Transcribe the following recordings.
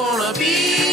gonna be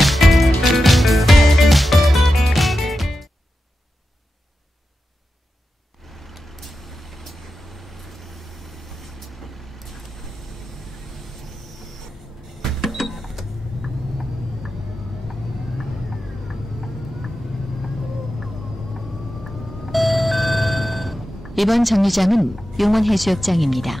이번 정류장은 용원해수욕장입니다.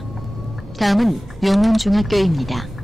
다음은 용원중학교입니다.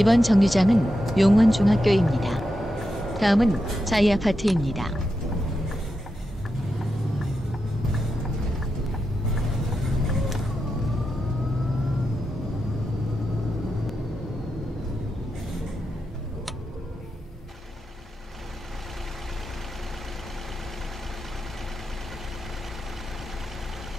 이번 정류장은 용원중학교입니다. 다음은 자이아파트입니다.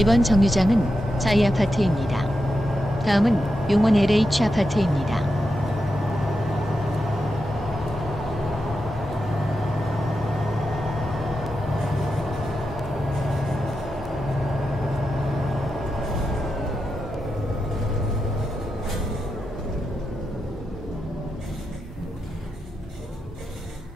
이번 정류장은 자이 아파트입니다. 다음은 용원 LH 아파트입니다.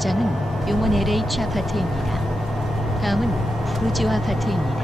정류장은 용원 LH 아파트입니다. 다음은 푸르지오 아파트입니다.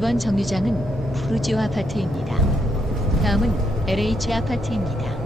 이번 정류장은 푸르지오 아파트입니다. 다음은 LH 아파트입니다.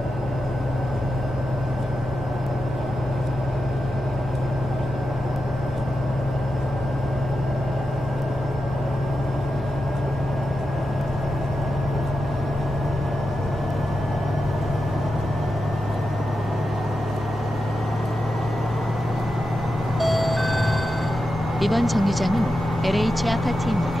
이번 정류장은 LH 아파트입니다.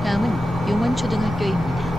다음은 용원초등학교입니다.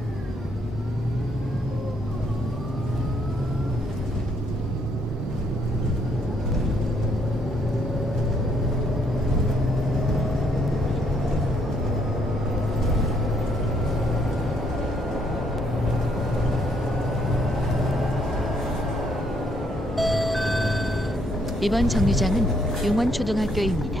이번 정류장은 용원초등학교입니다.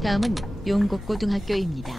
다음은 용곡고등학교입니다.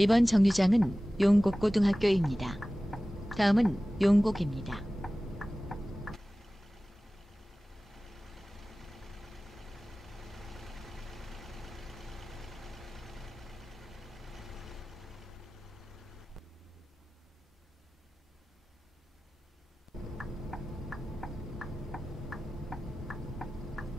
이번 정류장은 용곡고등학교입니다. 다음은 용곡입니다.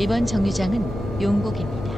이번 정류장은 용곡입니다.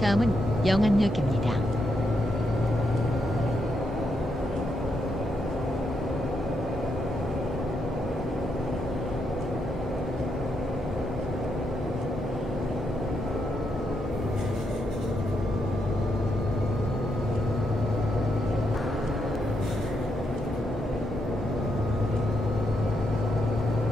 다음은 영안역입니다.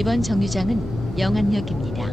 이번 정류장은 영안역입니다.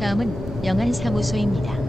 다음은 영안사무소입니다.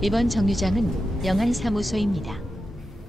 이번 정류장은 영안 사무소입니다.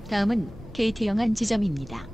다음은 KT 영안 지점입니다.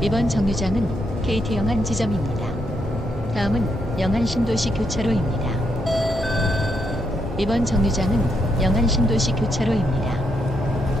이번 정류장은 KT 영안 지점입니다. 다음은 영안 신도시 교차로입니다. 이번 정류장은 영안 신도시 교차로입니다.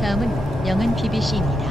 다음은 영안 BBC입니다.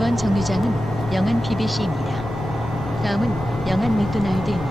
이번 정류장은 영안 BBC입니다. 다음은 영안 맥도날드입니다.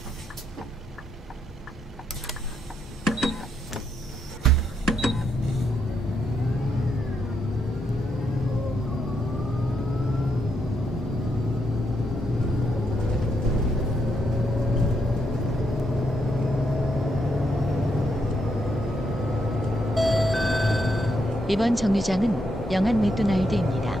이번 정류장은 영안 맥도날드입니다.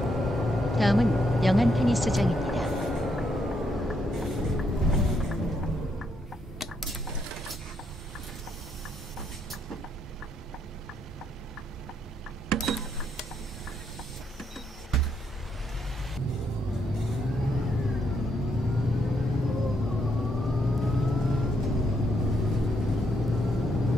다음은 영안 테니스장입니다.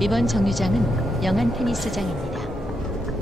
이번 정류장은 영안 테니스장입니다.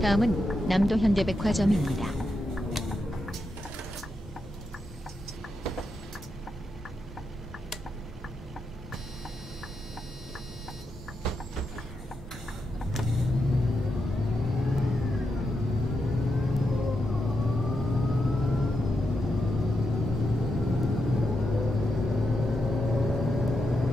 다음은 남도 현대백화점입니다.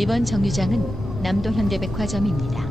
이번 정류장은 남도 현대백화점입니다.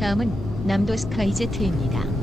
다음은 남도 스카이제트입니다.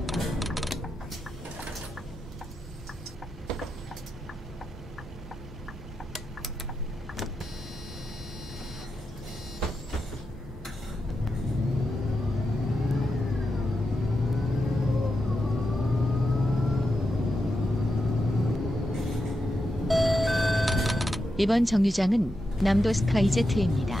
이번 정류장은 남도 스카이제트입니다.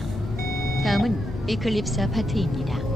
다음은 이클립스 아파트입니다.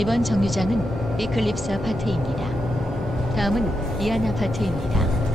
이번 정류장은 이클립스 아파트입니다. 다음은 이안 아파트입니다.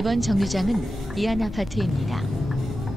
이번 정류장은 이안 아파트입니다.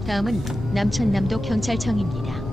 다음은 남천남도 경찰청입니다.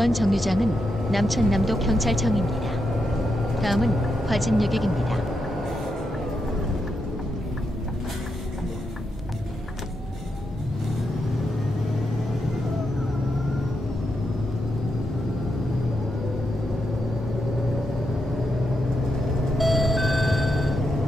이번 정류장은 남천남도 경찰청입니다. 다음은 화진여객입니다.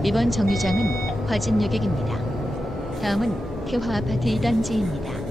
이번 정류장은 화진여객입니다. 다음은 태화 아파트 2단지입니다.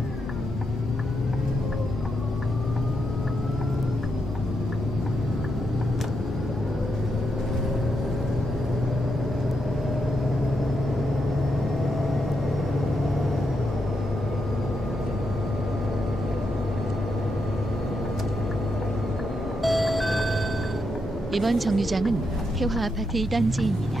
이번 정류장은 태화 아파트 1단지입니다.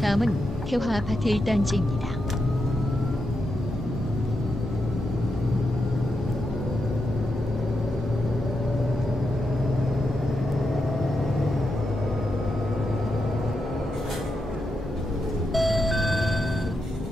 다음은 태화 아파트 1단지입니다.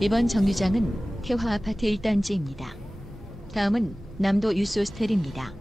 이번 정류장은 태화 아파트 1단지입니다. 다음은 남도 유스 호스텔입니다.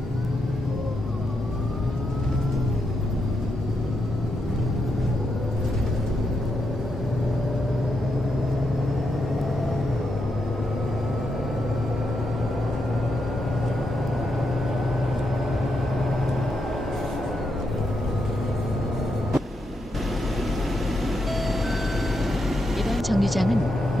이번 정류장은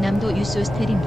남도 유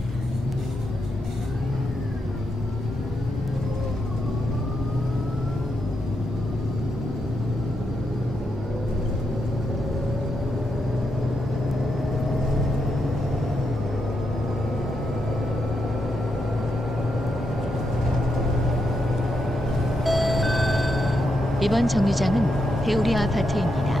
이번 정류장은 배우리 아파트입니다.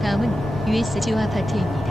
다음은 USG 아파트입니다.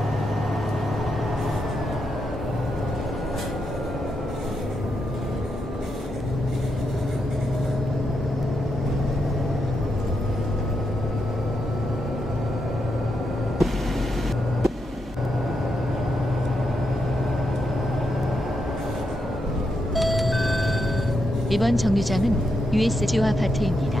이번 정류장은 USG 아파트입니다.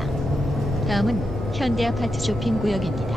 다음은 현대 아파트 쇼핑 구역입니다.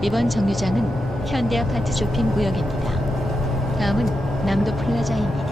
이번 정류장은 현대 아파트 쇼핑 구역입니다. 다음은 남도 플라자입니다.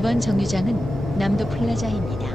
이번 정류장은 남도 플라자입니다.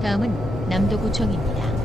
다음은 남도구청입니다.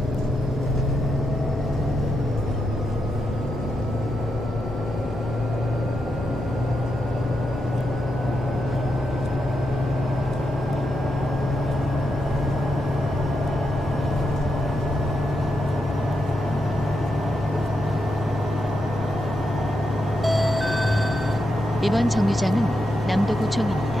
이번 정류장은 남도구청입니다.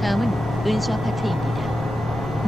다음은 은수 아파트입니다.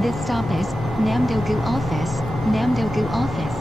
This stop is Namdogu Office, Namdogu Office.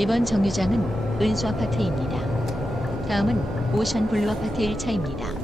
이번 정류장은 은수 아파트입니다. 다음은 오션 블루 아파트 1차입니다.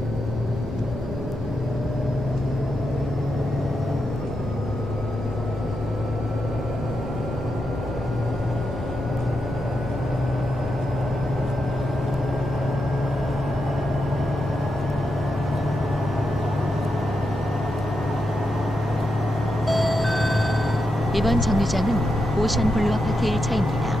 이번 정류장은 오션 블루 아파트 1차입니다.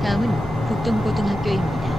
다음은 북동고등학교입니다.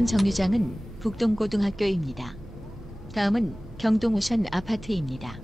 이번 정류장은 북동고등학교입니다. 다음은 경동오션 아파트입니다.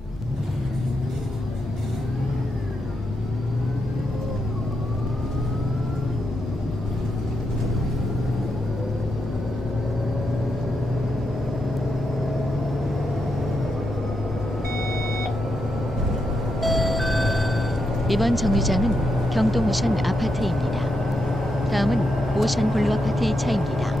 이번 정류장은 경동 오션 아파트입니다. 다음은 오션 블루 아파트 2차입니다.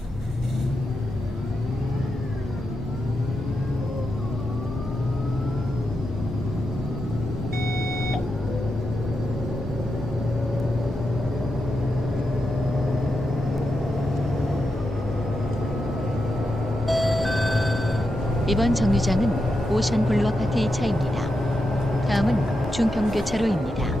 이번 정류장은 오션 블루 아파트 2차입니다. 다음은 중평교차로입니다.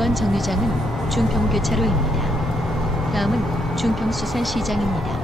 이번 정류장은 중평교차로입니다. 다음은 중평수산시장입니다.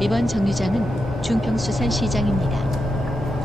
이번 정류장은 중평수산시장입니다.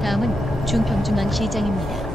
다음은 중평중앙시장입니다.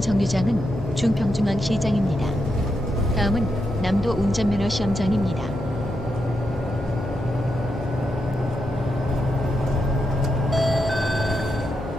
정류장은 중평중앙시장입니다. 다음은 남도 운전면허 시험장입니다.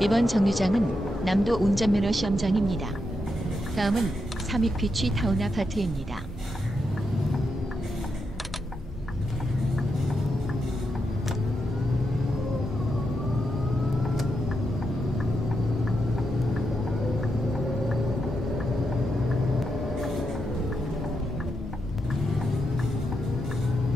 이번 정류장은 남도 운전면허 시험장입니다. 다음은 삼익비치 타운 아파트입니다.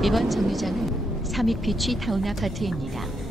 이번 정류장은 삼익 비치 타운 아파트입니다.